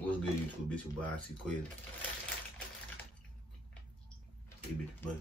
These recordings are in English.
What's good, YouTube? It's your boy, I see Kwezy. But,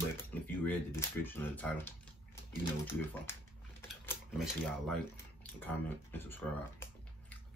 but if you read the description of the title, you know what you're here for. Make sure y'all like, comment, and subscribe.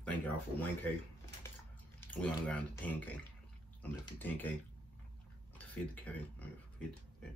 Thank y'all for 1K. We only got to 10K. I'm there for 10K to 50K. 50K.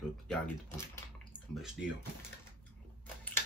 So y'all get the point. But still,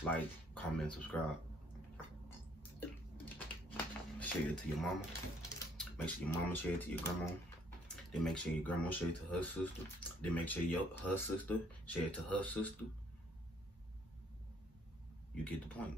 like, comment, subscribe. Share it to your mama. Make sure your mama share it to your grandma. Then make sure your grandma share it to her sister. Then make sure your her sister share it to her sister. You get the point.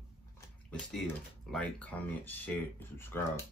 But still, like, comment, share, and subscribe.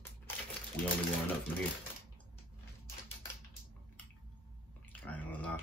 We only going up from here. I ain't gonna lie.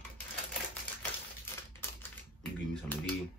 You give me some of these,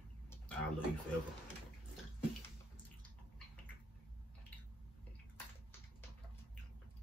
I'll love you forever.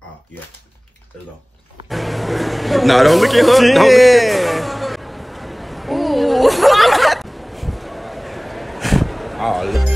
Ah, yeah. Let's go. Nah, don't look at her. Don't look at Oh, look.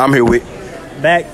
I'm here with Back.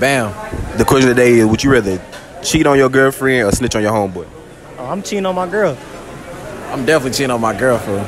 Bam. the question of the day is would you rather cheat on your girlfriend or snitch on your homeboy? Oh, I'm cheating on my girl. I'm definitely cheating on my girlfriend.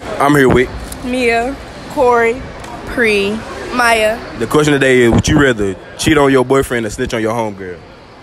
I'm here with Mia, Corey, Pre, Maya. the question today is would you rather cheat on your boyfriend or snitch on your homegirl?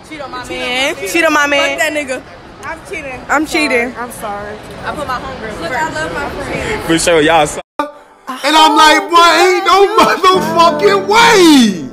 Cheat on my man. Cheat on my man. Fuck that nigga. I'm cheating. I'm cheating. I'm sorry. I put my homegirl Look, I love my friend. For sure, y'all. saw- And I'm like, boy, ain't no motherfucking way.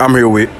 I'm here with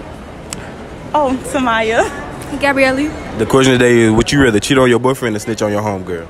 Oh, Samaya. Gabrielle. the question today is would you rather cheat on your boyfriend or snitch on your homegirl?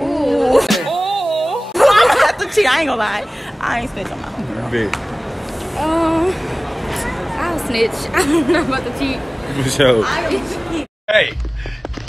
Ooh. I have to cheat. I ain't gonna lie. I ain't snitch on my homegirl. Big. Um, I'll snitch. I'm not about to cheat. For sure. Hey,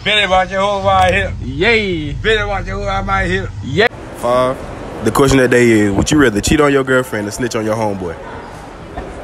better watch your whole right here. Yay. Better watch your whole right here. Five. The question of the day is would you rather cheat on your girlfriend or snitch on your homeboy?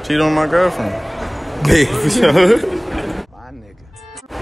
Cheat on my girlfriend. Big, for sure. My nigga.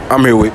I'm here with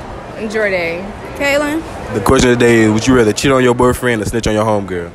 Jordan. Kaylin. the question of the day is would you rather cheat on your boyfriend or snitch on your homegirl?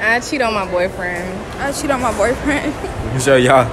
I cheat on my boyfriend. I cheat on my boyfriend. For sure, y'all.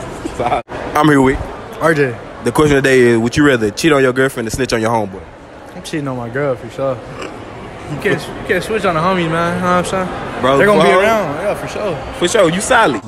I'm here with RJ. the question of the day is would you rather cheat on your girlfriend or snitch on your homeboy? I'm cheating on my girl for sure. You can't, you can't switch on the homies, man. You know what I'm saying? Bro, They're gonna be around. Yeah, for sure. For sure, you solid.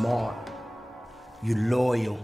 You loyal.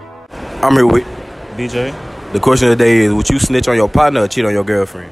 I'm here with BJ. the question of the day is would you snitch on your partner or cheat on your girlfriend?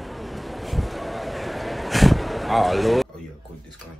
oh lord. Oh yeah, quick disclaimer.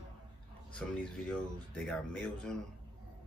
Some of these videos they got males in them,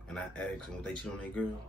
and I ask them would they cheat on their girl.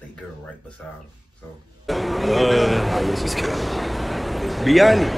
They girl right beside them. So. Uh, oh yeah, she's good. Be honest.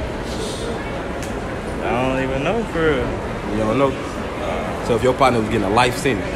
I don't even know for real. You don't know. So if your partner was getting a life sentence,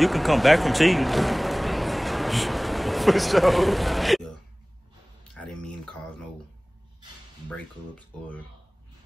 You can come back from cheating. for yeah, I didn't mean to cause no breakups or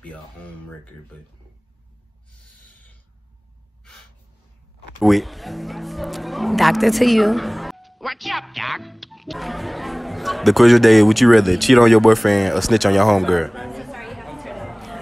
be a home wrecker, but. Wait. Doctor to you. The question of the day, would you rather cheat on your boyfriend or snitch on your homegirl?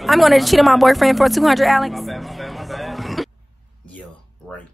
I'm gonna cheat on my boyfriend for 200, Alex. Yeah, right.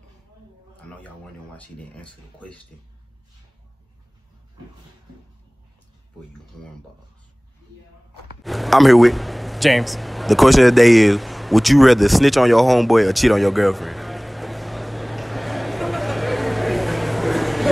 I know y'all wondering why she didn't answer the question. Boy, you hornballs. I'm here with James. the question of the day is, would you rather snitch on your homeboy or cheat on your girlfriend?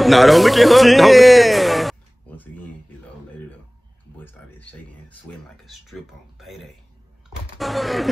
No, don't look at her. Don't look at Once again, his old lady though. Boy started shaking and sweating like a strip on payday.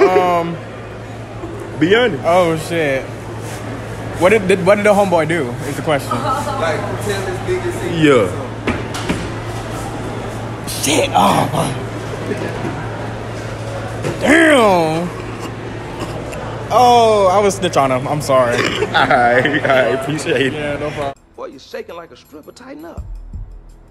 Um. Be honest. Oh shit. What did, did what did the homeboy do? Is the question. Like pretend this big as he Yeah. Shit. Oh. Damn. Oh, I was snitch on him. I'm sorry. Alright, alright, appreciate it. yeah, no problem. Boy, you're shaking like a stripper. Tighten up.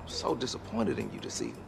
I'm so disappointed in you this evening.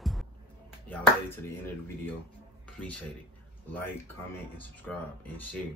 Y'all made it to the end of the video. Appreciate it. Like, comment, and subscribe, and share.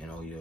And oh yeah,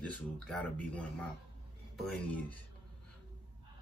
this was gotta be one of my funniest,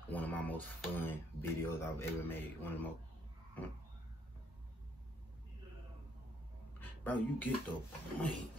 one of my most fun videos I've ever made. One of. Hmm? Bro, you get the point.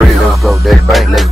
Let's go, that bank, let's.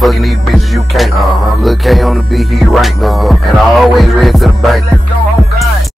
Fucking these bitches you can't. Uh huh. Lil K on the beat, he right Let's go. And I always read to the bank. Let's go, home God.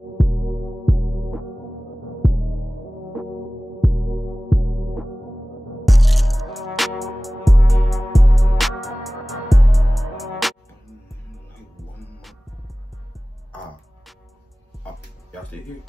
Y'all still here?